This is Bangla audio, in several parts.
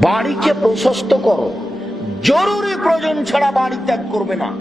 বাড়িকে প্রশস্ত করো। জরুরি প্রয়োজন ছাড়া বাড়ি ত্যাগ করবে না।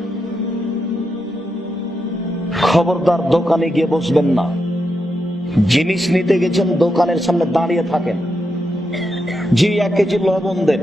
খবরদার দোকানে গিয়ে বসবেন না। জিনিস নিতে গেছেন, দোকানের সামনে দাঁড়িয়ে থাকেন। জি, এক কেজি লবণ দেন।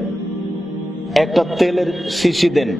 একটা তেলের শিশি দেন।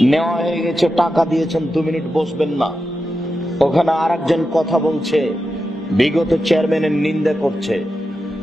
নেওয়া হয়ে গেছে, টাকা দিয়েছেন, দু মিনিট বসবেন না। ওখানে আর কথা বলছে, বিগত চেয়ারম্যানের নিন্দা করছে।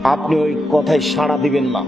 আপনি ওই কথায় সাড়া দিবেন না।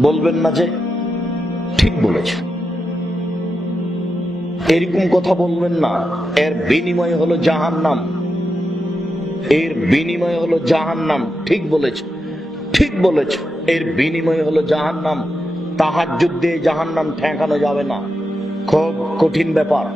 বলবেন না যে, ঠিক বলেছে এরকম কথা বলবেন না। এর বিনিময় হলো জাহান নাম এর বিনিময় হলো জাহান নাম ঠিক বলেছ ঠিক বলেছ এর বিনিময় হলো জাহান নাম তাহার যুদ্ধে জাহান নাম ঠেকানো যাবে না। খুব কঠিন ব্যাপার।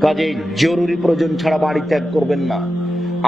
কাজে জরুরি প্রয়োজন ছাড়া বাড়ি ত্যাগ করবেন না।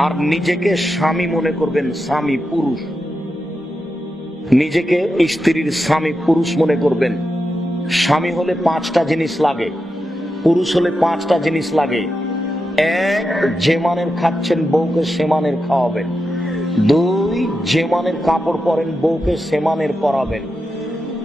আর নিজেকে স্বামী মনে করবেন, স্বামী পুরুষ। নিজেকে স্ত্রীর স্বামী পুরুষ মনে করবেন। স্বামী হলে পাঁচটা জিনিস লাগে, পুরুষ হলে পাঁচটা জিনিস লাগে। এক, যে মানের খাচ্ছেন বউকে সে মানের খাওয়াবেন। দুই, যে মানের কাপড় পরেন বউকে সে মানের পরাবেন।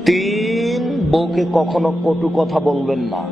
তিন, বউকে কখনো কটু কথা বলবেন না।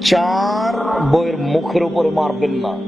চার, বউয়ের মুখের উপরে মারবেন না।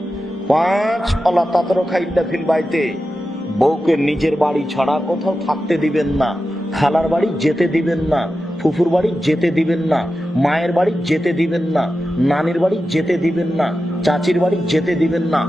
পাঁচ, অলা তাতর খাইটা ফিল বাইতে বউকে নিজের বাড়ি ছাড়া কোথাও থাকতে দিবেন না, খালার বাড়ি যেতে দিবেন না, ফুফুর বাড়ি যেতে দিবেন না, মায়ের বাড়ি যেতে দিবেন না, নানির বাড়ি যেতে দিবেন না, চাচির বাড়ি যেতে দিবেন না।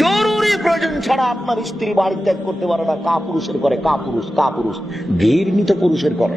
জরুরি প্রয়োজন ছাড়া আপনার স্ত্রী বাড়ি ত্যাগ করতে পারে না, কা পুরুষের করে, কা পুরুষ কা পুরুষ, ঘৃণিত পুরুষের করে।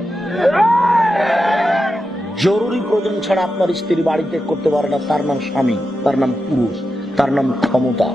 জরুরি প্রয়োজন ছাড়া আপনার স্ত্রী বাড়ি ত্যাগ করতে পারে না, তার নাম স্বামী, তার নাম পুরুষ, তার নাম ক্ষমতা।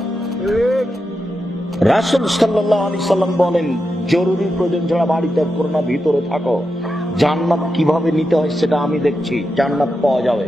রাসুল সাল্লাম বলেন, জরুরি প্রয়োজন ছাড়া বাড়ি ত্যাগ করো না ভিতরে থাকো, জান্নাত কীভাবে নিতে হয় সেটা আমি দেখছি, জান্নাত পাওয়া যাবে।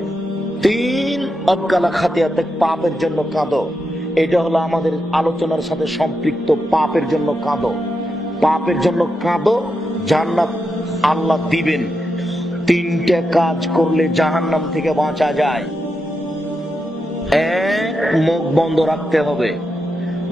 তিন অবকালা খাতিয়াতে পাপের জন্য কাঁদো। এটা হলো আমাদের আলোচনার সাথে সম্পৃক্ত পাপের জন্য কাঁদো। পাপের জন্য কাঁদো, জান্নাত আল্লাহ দিবেন। তিনটে কাজ করলে জাহান্নাম থেকে বাঁচা যায়। এক, মুখ বন্ধ রাখতে হবে।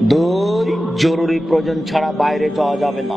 দুই জরুরি প্রয়োজন ছাড়া বাইরে যাওয়া যাবে না।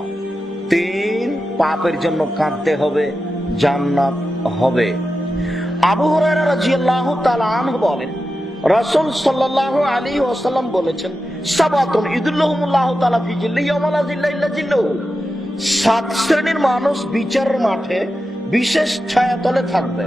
তিন, পাপের জন্য কাঁদতে হবে, জান্নাত হবে। আবু হুরায়রা রাদিয়াল্লাহু তাআলা আনহু বলেন, রাসূল সাল্লাল্লাহু আলাইহি ওয়াসাল্লাম বলেছেন, সাবাতুন ইদুল্লাহুমুল্লাহু তাআলা ফি জিল্লি ইয়াউমা লা জিল্লা ইল্লা জিল্লুহু। সাত শ্রেণির মানুষ বিচারের মাঠে বিশেষ ছায়াতলে থাকবে।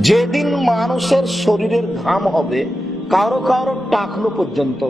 যেদিন মানুষের শরীরের ঘাম হবে কারও কারও টাকনো পর্যন্ত,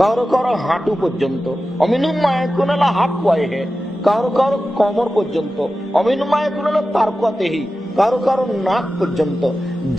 কারও কারও হাঁটু পর্যন্ত, অমিনু মায়কুনালা হাত পায়ে কারও কারও কমর পর্যন্ত, অমিনু মায়কুনালা তারকাতেহি কারও কারও নাক পর্যন্ত।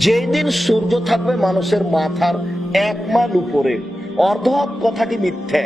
যেদিন সূর্য থাকবে মানুষের মাথার এক মাইল উপরে, অর্ধহাত কথাটি মিথ্যে।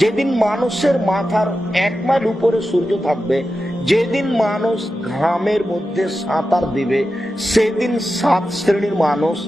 যেদিন মানুষের মাথার এক মাইল উপরে সূর্য থাকবে, যেদিন মানুষ ঘামের মধ্যে সাঁতার দিবে, সেদিন সাত শ্রেণির মানুষ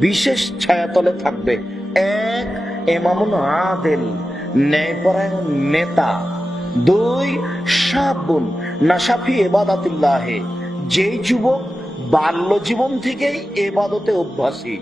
বিশেষ ছায়াতলে থাকবে এক এমামুন আদেল, ন্যায়পরায়ণ নেতা। দুই, সাবুন নাসাফি এবাদাতুল্লাহে। যেই যুবক বাল্য জীবন থেকেই এবাদতে অভ্যাসী।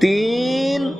তিন,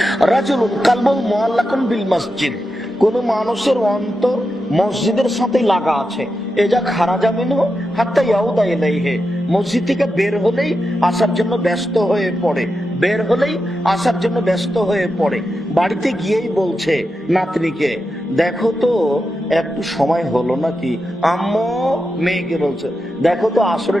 রাজুলুন কালবুল মুআল্লাকুন বিল মসজিদ। কোন মানুষের অন্তর মসজিদের সাথে লাগা আছে। এ যা খারাজা মিনহু হাত্তা ইয়াউদা ইলাইহি। মসজিদ থেকে বের হলেই আসার জন্য ব্যস্ত হয়ে পড়ে। বের হলেই আসার জন্য ব্যস্ত হয়ে পড়ে। বাড়িতে গিয়েই বলছে নাতনিকে, দেখো তো, একটু সময় হলো নাকি? আম্মু, মেয়েকে বলছে, দেখো তো, আসরের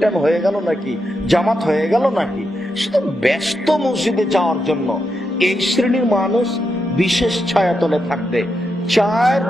টাইম হয়ে গেল নাকি? জামাত হয়ে গেল নাকি? শুধু ব্যস্ত মসজিদে যাওয়ার জন্য। এই শ্রেণির মানুষ বিশেষ ছায়াতলে থাকবে। চার,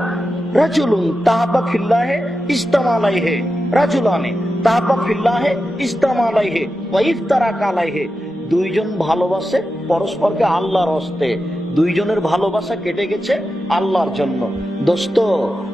রাজুলুন তাহাবা ফিল্লাহে ইস্তামালাইহে রাজুলানে তাহাবা ফিল্লাহে ইস্তামালাইহে ওয়া ইফতারাক আলাইহে দুইজন ভালোবাসে পরস্পরকে আল্লাহর হস্তে। দুইজনের ভালোবাসা কেটে গেছে আল্লাহর জন্য। দোস্ত,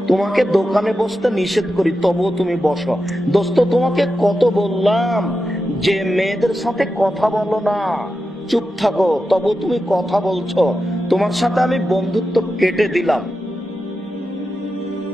তোমাকে দোকানে বসতে নিষেধ করি, তবুও তুমি বসো। দোস্ত, তোমাকে কত বললাম যে মেয়েদের সাথে কথা বলো না। চুপ থাকো তবু তুমি কথা বলছো। তোমার সাথে আমি বন্ধুত্ব কেটে দিলাম।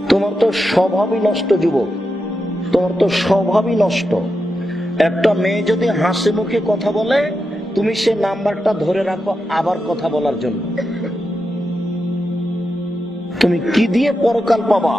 তোমার তো স্বভাবই নষ্ট, যুবক। তোমার তো স্বভাবই নষ্ট। একটা মেয়ে যদি হাসি মুখে কথা বলে, তুমি সে নাম্বারটা ধরে রাখো আবার কথা বলার জন্য। তুমি কি দিয়ে পরকাল পাবা?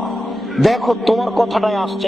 দেখো, তোমার কথাটাই আসছে।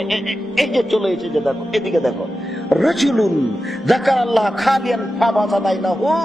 এই যে চলে এসেছে দেখো, এদিকে দেখো। রজুলুন জাকার আল্লাহ খালিয়ান ফাবাজা নাই না হো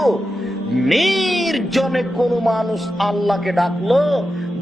নির্জনে কোন মানুষ আল্লাহকে ডাকলো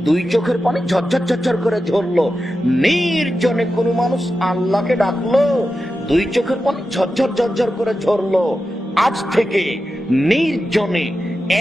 দুই চোখের পানি ঝরঝর ঝরঝর করে ঝরলো। নির্জনে কোন মানুষ আল্লাহকে ডাকলো, দুই চোখের পানি ঝরঝর ঝরঝর করে ঝরলো। আজ থেকে নির্জনে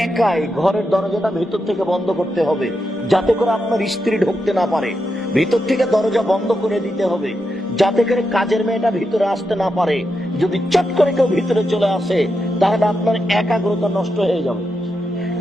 একাই ঘরের দরজাটা ভিতর থেকে বন্ধ করতে হবে, যাতে করে আপনার স্ত্রী ঢুকতে না পারে। ভিতর থেকে দরজা বন্ধ করে দিতে হবে, যাতে করে কাজের মেয়েটা ভিতরে আসতে না পারে। যদি চট করে কেউ ভিতরে চলে আসে, তাহলে আপনার একাগ্রতা নষ্ট হয়ে যাবে,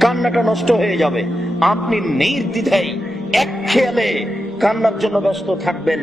কান্নাটা নষ্ট হয়ে যাবে। আপনি নির্দ্বিধায় এক খেয়ালে কান্নার জন্য ব্যস্ত থাকবেন।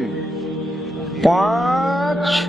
পাঁচ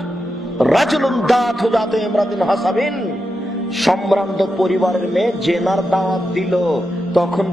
তখন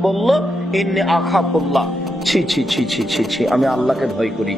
ছি ছি ছি ছি ছি আমি ভয় করি।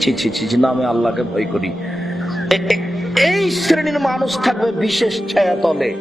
ছি না, আমি আল্লাহকে ভয় করি। এই শ্রেণির মানুষ থাকবে বিশেষ ছায়া তলে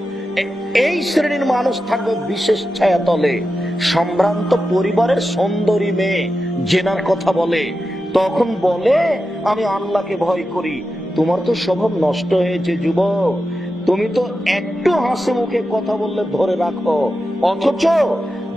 এই শ্রেণির মানুষ থাকবে বিশেষ ছায়া তলে সম্ভ্রান্ত পরিবারের সুন্দরী মেয়ে, জেনার কথা বলে। তখন বলে, আমি আল্লাহকে ভয় করি। তোমার তো স্বভাব নষ্ট হয়েছে, যুবক। তুমি তো একটু হাসি মুখে কথা বললে ধরে রাখো। অথচ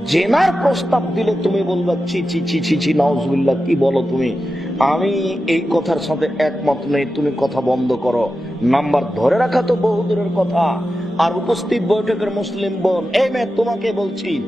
জেনার প্রস্তাব দিলে তুমি বলবা, ছি ছি ছি ছি ছি, নাউজুবিল্লাহ, কি বলো তুমি? আমি এই কথার সাথে একমত নেই, তুমি কথা বন্ধ করো। নাম্বার ধরে রাখা তো বহু দূরের কথা। আর উপস্থিত বৈঠকের মুসলিম বোন, এই মেয়ে, তোমাকে বলছি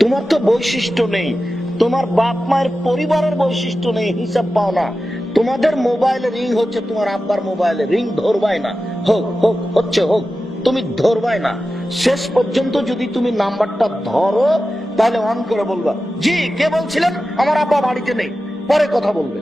তোমার তো বৈশিষ্ট্য নেই। তোমার বাপ মায়ের পরিবারের বৈশিষ্ট্য নেই, হিসাব পাও না। তোমাদের মোবাইলে রিং হচ্ছে, তোমার আব্বার মোবাইলে রিং ধরবাই না। হোক হোক, হচ্ছে হোক, তুমি ধরবাই না। শেষ পর্যন্ত যদি তুমি নাম্বারটা ধরো, তাহলে অন করে বলবা, জি, কে বলছিলেন? আমার আব্বা বাড়িতে নেই। পরে কথা বলবে।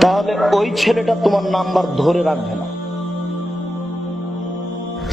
তাহলে ওই ছেলেটা তোমার নাম্বার ধরে রাখবে না।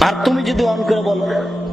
আর তুমি যদি অন করে বলো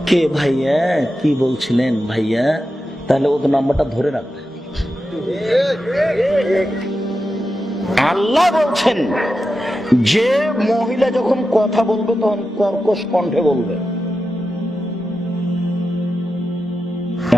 কে ভাইয়া? কি বলছিলেন ভাইয়া? তাহলে ওদের নাম্বারটা ধরে রাখবে আল্লাহ বলছেন, যে মহিলা যখন কথা বলবে তখন কর্কশ কণ্ঠে বলবে।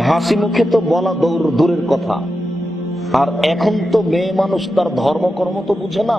হাসি মুখে তো বলা দৌড় দূরের কথা। আর এখন তো মেয়ে মানুষ তার ধর্মকর্ম তো বুঝে না।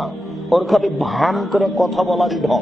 ওর খালি ভান করে কথা বলারই ঢং।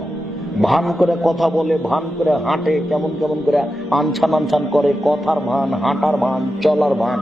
ভান করে কথা বলে, ভান করে হাঁটে, কেমন কেমন করে আনছান আনছান করে, কথার ভান, হাঁটার ভান, চলার ভান।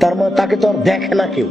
তার মানে তাকে তো আর দেখে না কেউ।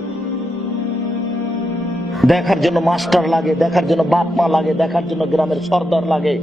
দেখার জন্য মাস্টার লাগে, দেখার জন্য বাপ মা লাগে, দেখার জন্য গ্রামের সর্দার লাগে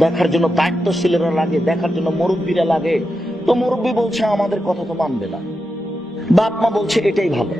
দেখার জন্য দায়িত্বশীলেরা লাগে, দেখার জন্য মুরব্বীরা লাগে। তো মুরব্বী বলছে, আমাদের কথা তো মানবে না। বাপ মা বলছে, এটাই ভালো।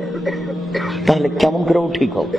তাহলে কেমন করে ও ঠিক হবে?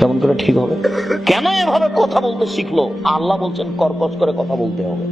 কেমন করে ঠিক হবে? কেন এভাবে কথা বলতে শিখলো? আল্লাহ বলছেন, কর্কশ করে কথা বলতে হবে।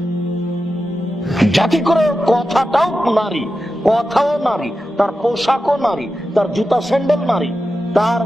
যাতে করে কথাটাও নারী, কথাও নারী, তার পোশাকও নারী, তার জুতা স্যান্ডেল নারী, তার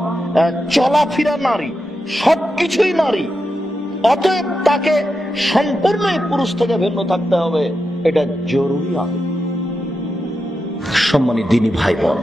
চলাফেরা নারী, সবকিছুই নারী। অতএব তাকে সম্পূর্ণ পুরুষ থেকে ভিন্ন থাকতে হবে। এটা জরুরি আগে সম্মানী দিনী ভাই বোন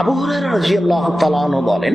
আবু হুরায়রা রাদিয়াল্লাহু তাআলা বলেন,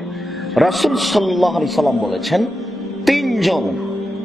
রাসূল সাল্লাল্লাহু আলাইহি সাল্লাম বলেছেন, তিনজন,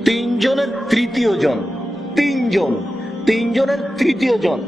তিনজনের তৃতীয় জন, তিনজন, তিনজনের তৃতীয় জন,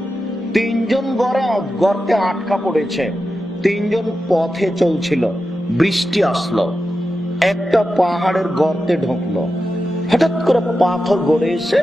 তিনজন গড়ে গর্তে আটকা পড়েছে, তিনজন পথে চলছিল, বৃষ্টি আসলো, একটা পাহাড়ের গর্তে ঢুকলো, হঠাৎ করে পাথর গড়ে এসে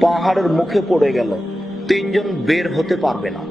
পাহাড়ের মুখে পড়ে গেল, তিনজন বের হতে পারবে না,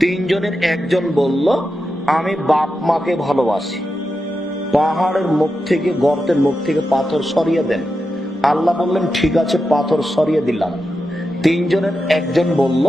তিনজনের একজন বলল আমি বাপ মাকে ভালোবাসি। পাহাড়ের মুখ থেকে, গর্তের মুখ থেকে পাথর সরিয়ে দেন। আল্লাহ বললেন, ঠিক আছে, পাথর সরিয়ে দিলাম। তিনজনের, একজন বলল,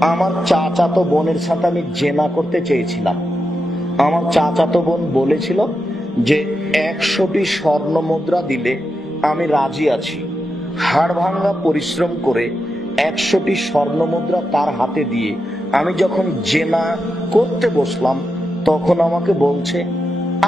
আমার চাচাতো বোনের সাথে আমি জেনা করতে চেয়েছিলাম। আমার চাচাতো বোন বলেছিল যে, একশোটি স্বর্ণ মুদ্রা দিলে আমি রাজি আছি। হাড় ভাঙ্গা পরিশ্রম করে একশোটি স্বর্ণ মুদ্রা তার হাতে দিয়ে আমি যখন জেনা করতে বসলাম তখন আমাকে বলছে,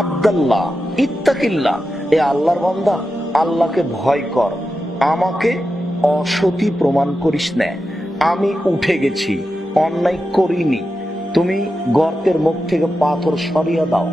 আব্দাল্লাহ ইত্তাকিল্লা এ আল্লাহর বান্দা, আল্লাহকে ভয় কর, আমাকে অসতী প্রমাণ করিস না, আমি উঠে গেছি, অন্যায় করিনি, তুমি গর্তের মুখ থেকে পাথর সরিয়ে দাও।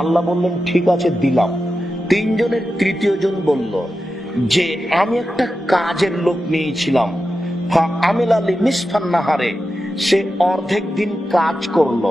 আল্লাহ বললেন, ঠিক আছে, দিলাম। তিনজনের তৃতীয় জন বলল, যে আমি একটা কাজের লোক নিয়েছিলাম। আমিল আলী নিষ্ফান নাহারে, সে অর্ধেক দিন কাজ করল।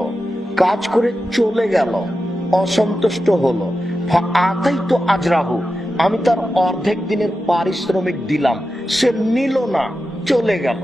কাজ করে চলে গেল। অসন্তুষ্ট হলো। আতাই তো আজরাহু। আমি তার অর্ধেক দিনের পারিশ্রমিক দিলাম। সে নিল না, চলে গেল।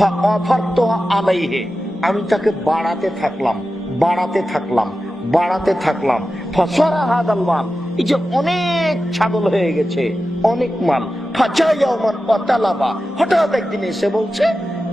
অফার তো আলাইহে। আমি তাকে বাড়াতে থাকলাম বাড়াতে থাকলাম বাড়াতে থাকলাম। ফসরা হাদাল মাল। এই যে অনেক ছাগল হয়ে গেছে, অনেক মাল। ফাজাইয়ামান অতালাবা। হঠাৎ একদিন এসে বলছে,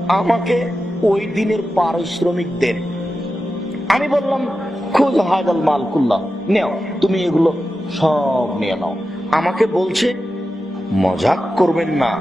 আমাকে ওই দিনের পারিশ্রমিক দেন। আমি বললাম খুদ হাজাল মাল কুল্লাহ নেও, তুমি এগুলো সব নিয়ে নাও। আমাকে বলছে, মজাক করবেন না।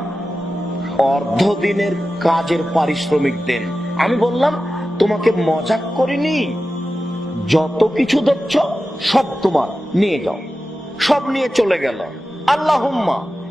অর্ধ দিনের কাজের পারিশ্রমিক দেন। আমি বললাম, তোমাকে মজাক করিনি। যত কিছু দেখছ, সব তোমার। নিয়ে যাও। সব নিয়ে চলে গেল। আল্লাহ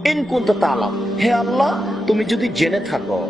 ইনকুন্ত তালাম হে আল্লাহ, তুমি যদি জেনে থাকো।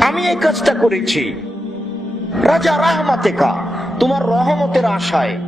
আমি এই কাজটা করেছি। রাজা রাহমাতেকা, তোমার রহমতের আশায়।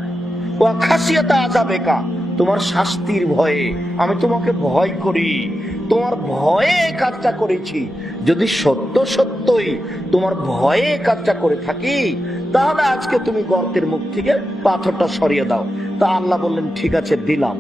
ও খাসিয়াতা আজাবেকা তোমার শাস্তির ভয়ে আমি তোমাকে ভয় করি। তোমার ভয়ে কাজটা করেছি। যদি সত্য সত্যই তোমার ভয়ে কাজটা করে থাকি, তাহলে আজকে তুমি গর্তের মুখ থেকে পাথরটা সরিয়ে দাও। তা আল্লাহ বললেন, ঠিক আছে, দিলাম।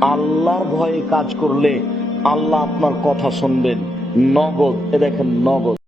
আল্লাহর ভয়ে কাজ করলে আল্লাহ আপনার কথা শুনবেন। নগদ, এ দেখেন, নগদ।